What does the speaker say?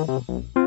Mm-hmm.